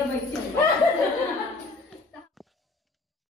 я мой